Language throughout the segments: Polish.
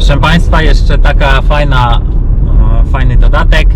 Proszę Państwa, jeszcze taka fajna, fajny dodatek.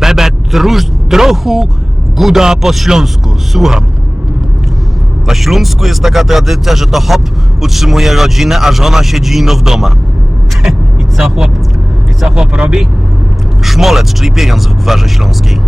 Bebe truż, trochu guda po śląsku. Słucham. Na Śląsku jest taka tradycja, że to hop utrzymuje rodzinę, a żona siedzi ino w doma. I co chłop, i co chłop robi? Szmolec, czyli pieniądz w gwarze śląskiej.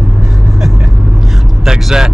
Także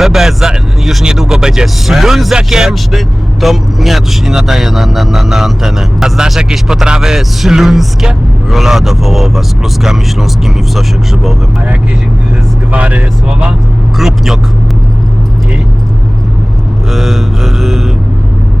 Bebe za, już niedługo będzie Ślązakiem. Grzeczny, To nie, to się nie nadaje na, na, na, na antenę. A znasz jakieś potrawy śląskie? Rolada wołowa z kluskami śląskimi w sosie grzybowym. A jakieś e, zgwary słowa? Krupniok. I? Yy, yy,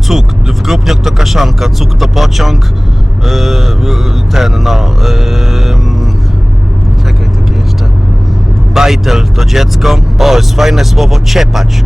cuk. W Krupniok to kaszanka, cuk to pociąg. Yy, ten, no. Yy, czekaj, takie jeszcze. Bajtel to dziecko. O, jest fajne słowo ciepać.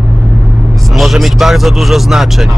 Może mieć bardzo dużo znaczeń.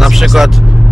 Na przykład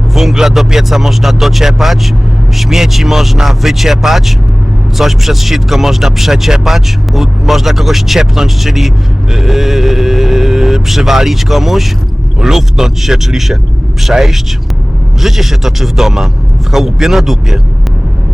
wungla do pieca można dociepać, śmieci można wyciepać, coś przez sitko można przeciepać, można kogoś ciepnąć, czyli yy, przywalić komuś, luftnąć się, czyli się przejść. Życie się toczy w doma, w chałupie na dupie.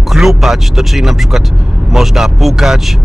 Klupać to czyli na przykład można pukać,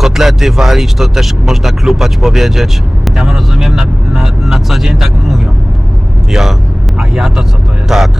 kotlety walić, to też można klupać powiedzieć. Tam rozumiem na, na, na co dzień tak mówią. Ja, A ja to co to jest? tak.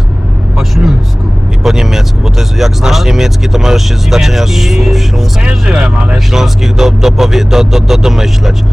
Po śląsku. I po niemiecku, bo to jest, jak znasz No, niemiecki, to możesz się z znaczenia Niemiecki śląskich, skojarzyłem, ale śląskich do, do, powie, do, do, do, domyśleć.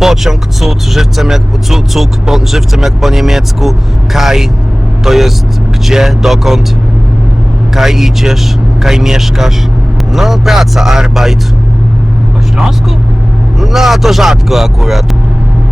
Pociąg, cud, żywcem jak, cu, cuk, po, żywcem jak po niemiecku. Kaj to jest gdzie, dokąd. Kaj idziesz, kaj mieszkasz. No, praca, Arbeit. Śląsku? No, to rzadko akurat.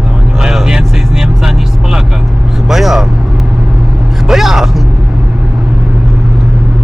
No, oni mają A. więcej z Niemca niż z Polaka. Chyba ja. Chyba ja.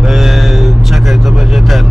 Yy, czekaj, to będzie ten.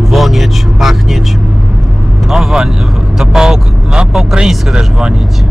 Yy, wonieć, pachnieć. No, woń, to po, uk- no, po ukraińsku też wonić.